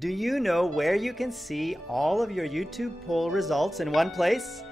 Do you know where you can see all of your YouTube poll results in one place?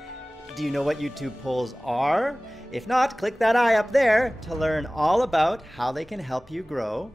Do you know what YouTube polls are? If not, click that eye up there to learn all about how they can help you grow.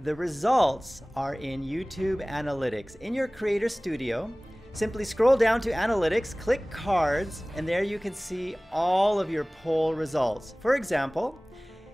The results are in YouTube Analytics. In your Creator Studio, simply scroll down to Analytics, click Cards, and there you can see all of your poll results. For example,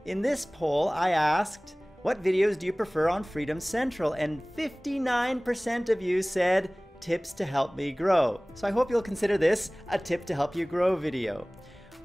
in this poll, I asked, what videos do you prefer on Freedom Central? And 59% of you said tips to help me grow. So I hope you'll consider this a tip to help you grow video.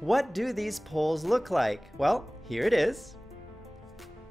What do these polls look like? Well, here it is.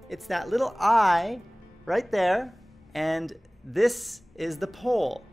It's that little eye right there, and this is the poll.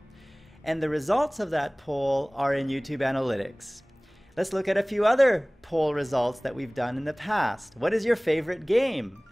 And the results of that poll are in YouTube Analytics. Let's look at a few other poll results that we've done in the past. What is your favorite game?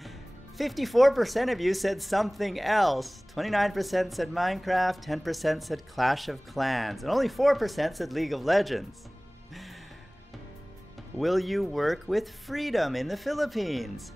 54% of you said something else. 29% said Minecraft, 10% said Clash of Clans, and only 4% said League of Legends. Will you work with freedom in the Philippines?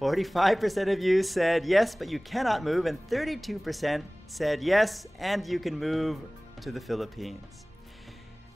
45% of you said yes, but you cannot move, and 32% said yes, and you can move to the Philippines.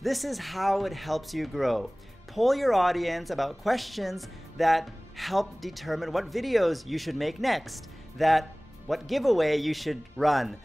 This is how it helps you grow. Poll your audience about questions that help determine what videos you should make next, that what giveaway you should run,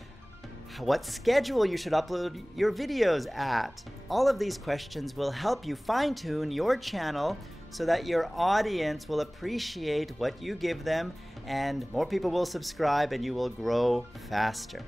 what schedule you should upload your videos at. All of these questions will help you fine tune your channel so that your audience will appreciate what you give them and more people will subscribe and you will grow faster.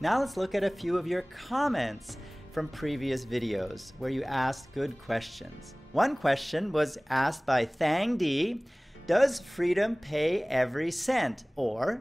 Now let's look at a few of your comments from previous videos where you asked good questions. One question was asked by Thang D does freedom pay every cent? Or,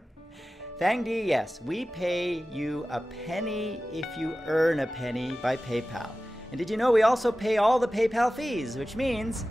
Thang Di, yes, we pay you a penny if you earn a penny by PayPal. And did you know we also pay all the PayPal fees, which means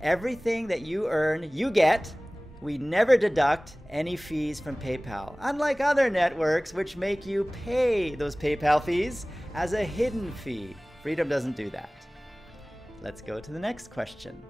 everything that you earn, you get. We never deduct any fees from PayPal, unlike other networks which make you pay those PayPal fees as a hidden fee. Freedom doesn't do that. Let's go to the next question.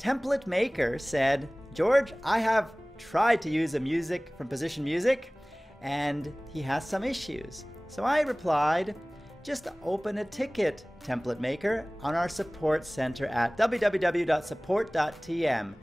Template Maker said, George, I have tried to use a music from Position Music and he has some issues. So I replied, just open a ticket, Template Maker, on our support center at www.support.tm.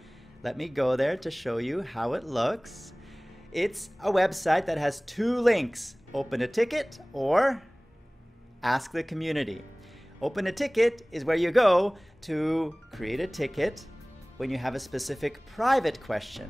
Let me go there to show you how it looks. It's a website that has two links, open a ticket or ask the community. Open a ticket is where you go to create a ticket when you have a specific private question.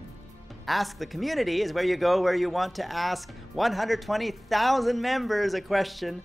Ask the community is where you go where you want to ask 120,000 members a question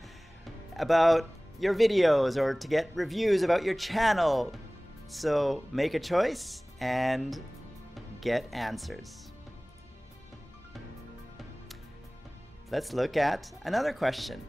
about your videos or to get reviews about your channel. So make a choice and get answers. Let's look at another question.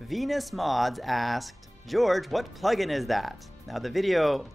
Venus Mods asked, George, what plugin is that? Now the video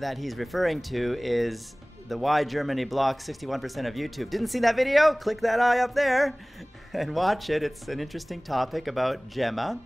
that he's referring to is the why Germany blocks 61% of YouTube. Didn't see that video? Click that eye up there and watch it. It's an interesting topic about GEMA.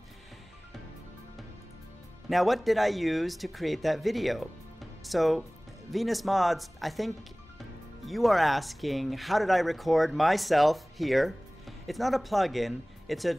Now, what did I use to create that video? So, Venus Mods, I think you are asking, how did I record myself here? It's not a plugin, it's a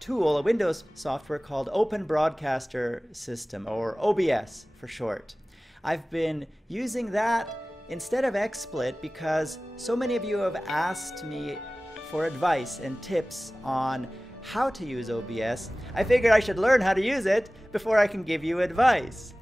tool, a Windows software called Open Broadcaster System, or OBS for short. I've been using that instead of XSplit because so many of you have asked me for advice and tips on how to use OBS. I figured I should learn how to use it before I can give you advice.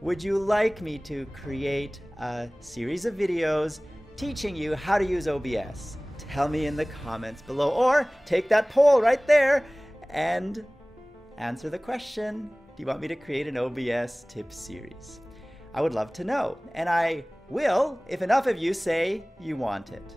Would you like me to create a series of videos teaching you how to use OBS? Tell me in the comments below or take that poll right there and answer the question. Do you want me to create an OBS tip series? I would love to know, and I will if enough of you say you want it.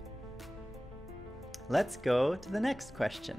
Let's go to the next question.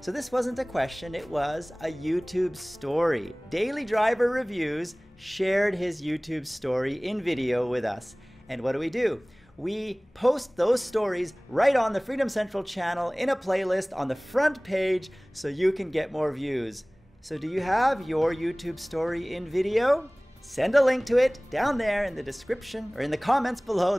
So this wasn't a question, it was a YouTube story. Daily Driver Reviews shared his YouTube story in video with us. And what do we do? We post those stories right on the Freedom Central channel in a playlist on the front page so you can get more views. So do you have your YouTube story in video? Send a link to it down there in the description or in the comments below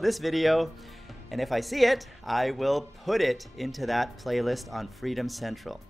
this video And if I see it, I will put it into that playlist on Freedom Central.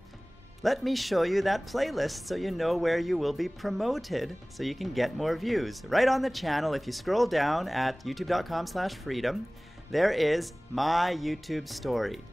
Let me show you that playlist so you know where you will be promoted so you can get more views. Right on the channel, if you scroll down at youtube.com slash freedom, there is my YouTube story.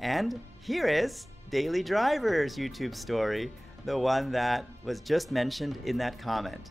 And here is Daily Driver's YouTube story, the one that was just mentioned in that comment.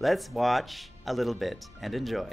Let's watch a little bit and enjoy.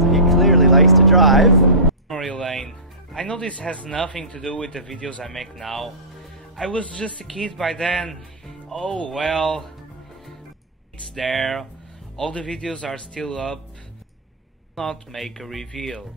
So he clearly likes to drive. Memory lane. I know this has nothing to do with the videos I make now. I was just a kid by then. Oh well. It's there. All the videos are still up. Not make a reveal.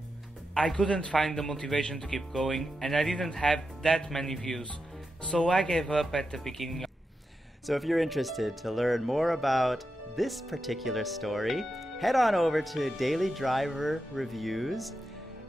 I couldn't find the motivation to keep going and I didn't have that many views. So I gave up at the beginning. So if you're interested to learn more about this particular story, head on over to Daily Driver Reviews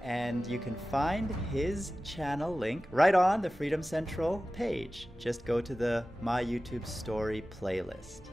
and you can find his channel link right on the Freedom Central page. Just go to the My YouTube Story playlist.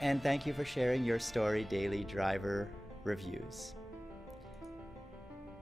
And thank you for sharing your story, Daily Driver Reviews.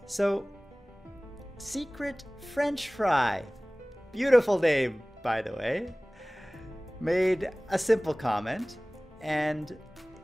So, Secret French Fry. Beautiful name, by the way made a simple comment, and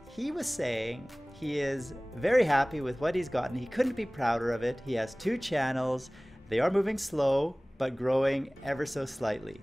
he was saying he is very happy with what he's gotten. He couldn't be prouder of it. He has two channels. They are moving slow, but growing ever so slightly.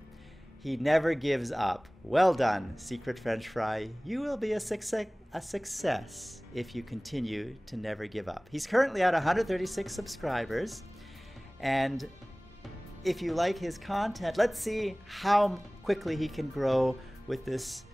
He never gives up. Well done, Secret French Fry. You will be a success, a success if you continue to never give up. He's currently at 136 subscribers. And if you like his content, let's see how quickly he can grow with this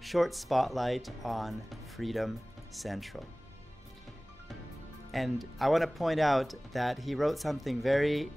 short spotlight on Freedom Central. And I want to point out that he wrote something very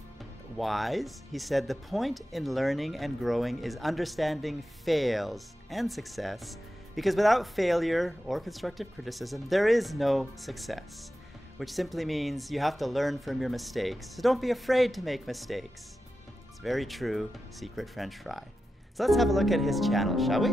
wise. He said, The point in learning and growing is understanding fails and success, because without failure or constructive criticism, there is no success, which simply means you have to learn from your mistakes. So don't be afraid to make mistakes. It's very true, Secret French Fry. So let's have a look at his channel, shall we?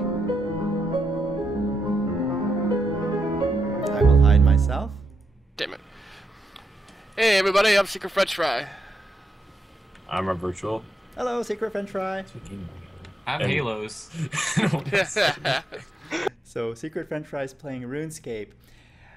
I will hide myself. Damn it. Hey everybody, I'm Secret French Fry. I'm a virtual. Hello, Secret French Fry. I'm and Halos. so Secret French Fry is playing RuneScape.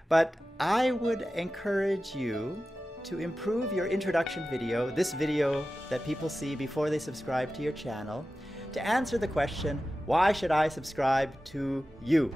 But I would encourage you to improve your introduction video, this video that people see before they subscribe to your channel, to answer the question, why should I subscribe to you?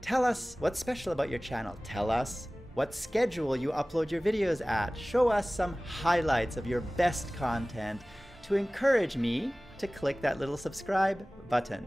Tell us what's special about your channel. Tell us what schedule you upload your videos at. Show us some highlights of your best content to encourage me to click that little subscribe button.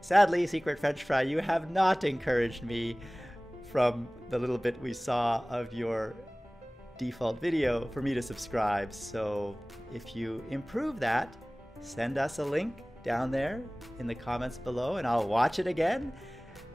Sadly, Secret French Fry, you have not encouraged me from the little bit we saw of your default video for me to subscribe. So if you improve that, send us a link down there in the comments below and I'll watch it again.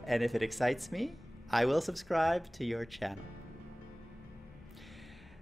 And if it excites me, I will subscribe to your channel.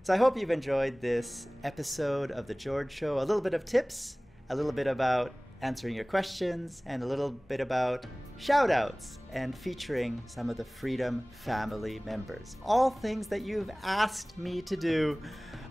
So I hope you've enjoyed this episode of The George Show. A little bit of tips, a little bit about answering your questions, and a little bit about shout outs and featuring some of the Freedom family members. All things that you've asked me to do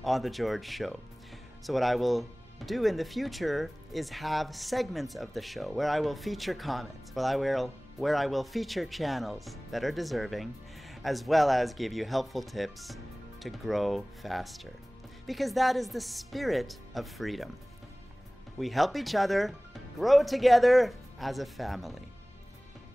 on The George Show. So, what I will do in the future is have segments of the show where I will feature comments, where I will, where I will feature channels that are deserving, as well as give you helpful tips to grow faster. Because that is the spirit of freedom. We help each other grow together as a family.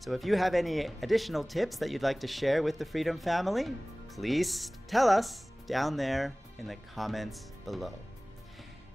So if you have any additional tips that you'd like to share with the Freedom family, please tell us down there in the comments below.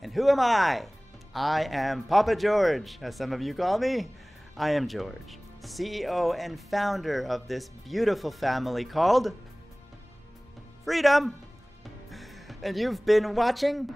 And who am I? I am Papa George, as some of you call me. I am George, CEO and founder of this beautiful family called Freedom. And you've been watching?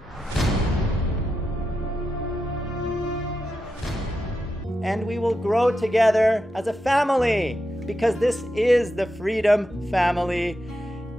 And we will grow together as a family because this is the Freedom family.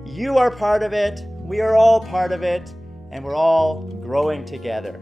You are part of it. We are all part of it and we're all growing together.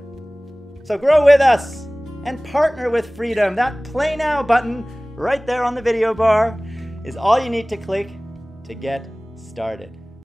So grow with us and partner with Freedom. That Play Now button right there on the video bar is all you need to click to get started.